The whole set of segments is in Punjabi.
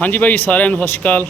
ਹਾਂਜੀ ਬਾਈ, ਸਾਰਿਆਂ ਨੂੰ ਸਤਿ ਸ਼੍ਰੀ ਅਕਾਲ।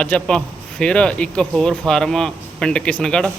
ਅੱਜ ਆਪਾਂ ਫਿਰ ਇੱਕ ਹੋਰ ਫਾਰਮ ਪਿੰਡ ਕਿਸ਼ਨਗੜ੍ਹ।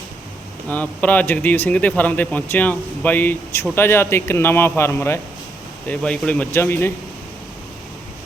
ਭਰਾ ਜਗਦੀਪ ਸਿੰਘ ਦੇ ਫਾਰਮ ਤੇ ਪਹੁੰਚੇ ਆ ਬਾਈ, ਛੋਟਾ ਜਿਹਾ ਤੇ ਇੱਕ ਨਵਾਂ ਫਾਰਮਰ ਹੈ। ਤੇ ਬਾਈ ਕੋਲੇ ਮੱਝਾਂ ਵੀ ਨੇ।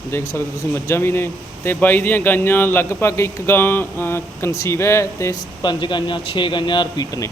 ਦੇਖ ਸਕਦੇ ਹੋ ਤੁਸੀਂ ਮੱਝਾਂ ਵੀ ਨੇ। ਤੇ ਬਾਈ ਦੀਆਂ ਗਾਈਆਂ ਲਗਭਗ ਇੱਕ ਗਾਂ ਕਨਸੀਵ ਹੈ ਤੇ ਪੰਜ ਗਾਈਆਂ, ਛੇ ਗਾਈਆਂ ਰਿਪੀਟ ਨੇ।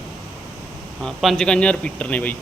ਹਾਂ, ਪੰਜ ਗਾਈਆਂ ਰਿਪੀਟਰ ਨੇ ਬਾਈ।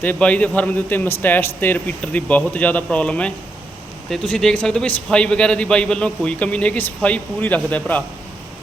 ਤੇ ਬਾਈ ਦੇ ਫਾਰਮ ਦੇ ਉੱਤੇ ਮਸਟੈਸ਼ ਤੇ ਰਿਪੀਟਰ ਦੀ ਬਹੁਤ ਜ਼ਿਆਦਾ ਪ੍ਰੋਬਲਮ ਹੈ। ਤੇ ਤੁਸੀਂ ਦੇਖ ਸਕਦੇ ਹੋ ਵੀ ਸਫ਼ਾਈ ਵਗੈਰਾ ਦੀ ਬਾਈ ਵੱਲੋਂ ਕੋਈ ਕਮੀ ਨਹੀਂ ਹੈਗੀ, ਸਫ਼ਾਈ ਪੂਰੀ ਰੱਖਦਾ ਭਰਾ।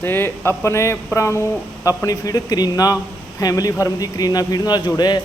ਤੇ ਆਪਣੇ ਭਰਾ ਨੂੰ ਆਪਣੀ ਫੀਡ ਕਰੀਨਾ ਫੈਮਿਲੀ ਫਾਰਮ ਦੀ ਕਰੀਨਾ ਫੀਡ ਨਾਲ ਜੋੜਿਆ ਹੈ।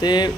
ਤੇ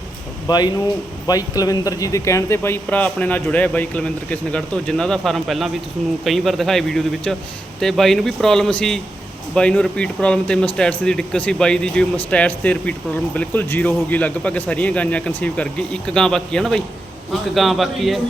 ਬਾਈ ਨੂੰ, ਬਾਈ ਕੁਲਵਿੰਦਰ ਜੀ ਦੇ ਕਹਿਣ ਤੇ ਬਾਈ ਭਰਾ ਆਪਣੇ ਨਾਲ ਜੁੜਿਆ ਬਾਈ ਕੁਲਵਿੰਦਰ ਕਿਸ਼ਨਗੜ੍ਹ ਤੋਂ, ਜਿਨ੍ਹਾਂ ਦਾ ਫਾਰਮ ਪਹਿਲਾਂ ਵੀ ਤੁਹਾਨੂੰ ਕਈ ਵਾਰ ਦਿਖਾਏ ਵੀਡੀਓ ਦੇ ਵਿੱਚ। ਤੇ ਬਾਈ ਨੂੰ ਵੀ ਪ੍ਰੋਬਲਮ ਸੀ, ਬਾਈ ਨੂੰ ਰਿਪੀਟ ਪ੍ਰੋਬਲਮ ਤੇ ਮਸਟੈਟਸ ਦੀ ਦਿੱਕਤ ਸੀ। ਬਾਈ ਦੀ ਜੋ ਮਸਟੈਟਸ ਤੇ ਰਿਪੀਟ ਪ੍ਰੋਬਲਮ ਬਿਲਕੁਲ ਜ਼ੀਰੋ ਹੋ ਗਈ, ਲਗਭਗ ਸਾਰੀਆਂ ਗਾਈਆਂ ਕਨਸੀਵ ਕਰ ਗਈ। ਇੱਕ ਗਾਂ ਬਾਕੀ ਹੈ ਨਾ ਬਾਈ? ਇੱਕ ਗਾਂ ਬਾਕੀ ਹੈ।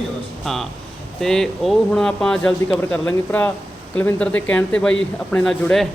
ਹਾਂ। ਤੇ ਉਹ ਹੁਣ ਆਪਾਂ ਜਲਦੀ ਕਵਰ ਕਰ ਲਾਂਗੇ। ਭਰਾ ਕੁਲਵਿੰਦਰ ਦੇ ਕਹਿਣ ਤੇ ਬਾਈ ਆਪਣੇ ਨਾਲ ਜੁੜਿਆ।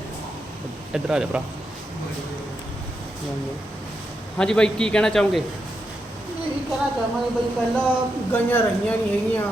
ਇੱਧਰ ਆ ਜਾ ਭਰਾ। ਹਾਂਜੀ ਬਾਈ ਕੀ ਕਹਿਣਾ ਚਾਹੋਗੇ? ਇਹੀ ਕਹਿਣਾ ਚਾਹਾਂਗੇ ਬਈ ਪਹਿਲਾਂ ਗਾਈਆਂ ਰਹੀਆਂ ਨਹੀਂ ਹੈਗੀਆਂ।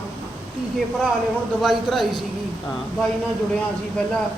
ਟੀਕੇ ਭਰਾ ਲਏ ਹੁਣ ਦਵਾਈ ਧਰਾਈ ਸੀਗੀ। ਬਾਈ ਨਾਲ ਜੁੜਿਆ ਸੀ ਪਹਿਲਾਂ।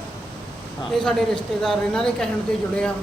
ਇਹ ਸਾਡੇ ਰਿਸ਼ਤੇਦਾਰ ਨੇ, ਇਹਨਾਂ ਦੇ ਕਹਿਣ ਤੇ ਜੁੜਿਆ।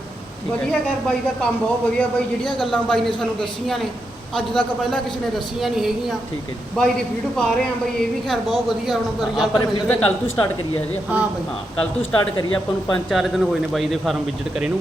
ਵਧੀਆ ਕਰ ਬਾਈ ਦਾ ਕੰਮ ਬਹੁਤ ਵਧੀਆ। ਬਾਈ ਜਿਹੜੀਆਂ ਗੱਲਾਂ ਬਾਈ ਨੇ ਸਾਨੂੰ ਦੱਸੀਆਂ ਨੇ ਅੱਜ ਤੱਕ ਪਹਿਲਾਂ ਕਿਸੇ ਨੇ ਦੱਸੀਆਂ ਨਹੀਂ ਹੈਗੀਆਂ ਠੀਕ ਹੈ ਜੀ ਬਾਈ ਦੀ ਫੀਡ ਪਾ ਰਹੇ ਆ ਬਾਈ ਇਹ ਵੀ ਖੈਰ ਬਹੁਤ ਵਧੀਆ ਹੁਣ result ਆਪਾਂ ਨੇ ਰਿਹਾ। ਕੱਲ ਤੋਂ ਸਟਾਰਟ ਕਰੀ ਹੈ ਹਜੇ ਆਪਾਂ। ਹਾਂ। ਹਾਂ ਕੱਲ ਤੋਂ ਸਟਾਰਟ ਕਰੀ ਆਪਾਂ ਨੂੰ 5-4 ਦਿਨ ਹੋਏ ਨੇ ਬਾਈ ਦੇ ਫਾਰਮ ਵਿਜ਼ਿਟ ਕਰੇ ਨੂੰ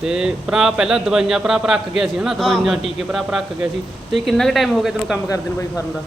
ਤੇ ਭਰਾ ਪਹਿਲਾਂ ਦਵਾਈਆਂ ਭਰਾ ਭਰਾ ਅੱਕ ਗਿਆ ਸੀ ਹਨਾ ਦਵਾਈਆਂ। ਟੀਕੇ ਭਰਾ ਭਰਾ ਅੱਕ ਗਿਆ ਸੀ ਤੇ ਕਿੰਨਾ ਕੁ ਟਾਈਮ ਹੋ ਗਿਆ ਤੈਨੂੰ ਕੰਮ ਕਰਦੇ ਨੂੰ ਬਾਈ ਫਾਰਮ ਦਾ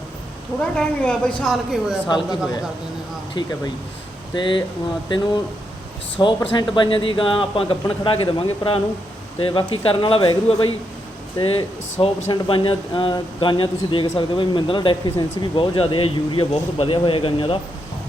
ਥੋੜਾ ਟਾਈਮ ਹੀ ਹੋਇਆ ਬਾਈ ਸਾਲ ਕੇ ਹੋਇਆ ਸਾਲ ਕੀ ਹੋਇਆ। ਠੀਕ ਹੈ ਬਾਈ ਤੇ ਤੈਨੂੰ 100% ਬਾਈਆਂ ਦੀ ਗਾਂ ਆਪਾਂ ਗੱਪਣ ਖੜਾ ਕੇ ਦੇਵਾਂਗੇ ਭਰਾ ਨੂੰ ਤੇ ਬਾਕੀ ਕਰਨ ਵਾਲਾ ਵੈਗਰੂ ਹੈ ਬਾਈ ਤੇ 100% ਬਾਈਆਂ ਗਾਈਆਂ ਤੁਸੀਂ ਦੇਖ ਸਕਦੇ ਹੋ ਵੀ ਮਿਨਰਲ ਡੈਫੀਸ਼ੀਐਂਸੀ ਵੀ ਬਹੁਤ ਜ਼ਿਆਦਾ ਹੈ, ਯੂਰੀਆ ਬਹੁਤ ਵਧਿਆ ਹੋਇਆ ਗਾਈਆਂ ਦਾ,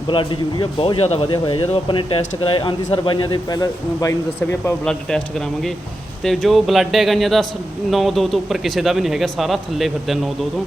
ਬਲੱਡ ਯੂਰੀਆ ਬਹੁਤ ਜ਼ਿਆਦਾ ਵਧਿਆ ਹੋਇਆ ਜਦੋਂ ਆਪਾਂ ਨੇ ਟੈਸਟ ਕਰਾਏ ਆਂਦੀ ਸਰ ਬਾਈਆਂ ਦੇ ਪਹਿਲਾਂ ਬਾਈ ਨੂੰ ਦੱਸਿਆ ਵੀ ਆਪਾਂ ਬਲੱਡ ਟੈਸਟ ਕਰਾਵਾਂਗੇ ਤੇ ਜੋ ਬਲੱਡ ਹੈ ਗਾਈਆਂ ਦਾ 9-2 ਤੋਂ ਉੱਪਰ ਕਿਸੇ ਦਾ ਵੀ ਨਹੀਂ ਹੈਗਾ, ਸਾਰਾ ਥੱਲੇ ਫਿਰਦਾ 9-2 ਤੋਂ।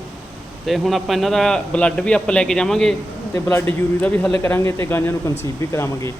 ਤੇ ਹੁਣ ਆਪਾਂ ਇਹਨਾਂ ਦਾ ਬਲੱਡ ਵੀ ਆਪਾਂ ਲੈ ਕੇ ਜਾਵਾਂਗੇ ਤੇ ਬਲੱਡ ਯੂਰੀ ਦਾ ਵੀ ਹੱਲ ਕਰਾਂਗੇ ਤੇ ਗਾਈਆਂ ਨੂੰ ਕਨਸੀਵ ਵੀ ਕਰਾਵਾਂਗੇ।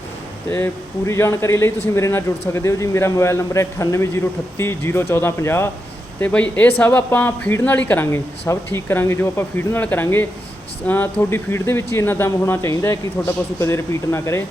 ਤੇ ਪੂਰੀ ਜਾਣਕਾਰੀ ਲਈ ਤੁਸੀਂ ਮੇਰੇ ਨਾਲ ਜੁੜ ਸਕਦੇ ਹੋ ਜੀ। ਮੇਰਾ ਮੋਬਾਈਲ ਨੰਬਰ ਹੈ 9803801450 ਤੇ ਬਈ ਇਹ ਸਭ ਆਪਾਂ ਫੀਡ ਨਾਲ ਹੀ ਕਰਾਂਗੇ, ਸਭ ਠੀਕ ਕਰਾਂਗੇ, ਜੋ ਆਪਾਂ ਫੀਡ ਨਾਲ ਕਰਾਂਗੇ ਸ- ਤੁਹਾਡੀ ਫੀਡ ਦੇ ਵਿੱਚ ਹੀ ਇੰਨਾ ਦਮ ਹੋਣਾ ਚਾਹੀਦਾ ਹੈ ਕਿ ਤੁਹਾਡਾ ਪਸ਼ੂ ਕਦੇ ਰਿਪੀਟ ਨਾ ਕਰੇ।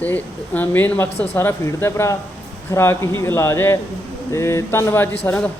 ਤੇ ਮੇਨ ਮਕਸਦ ਸਾਰਾ ਫੀਡ ਦਾ ਭਰਾ, ਖੁਰਾਕ ਹੀ ਇਲਾਜ ਹੈ। ਤੇ ਧੰਨਵਾਦ ਜੀ ਸਾਰਿਆਂ ਦਾ।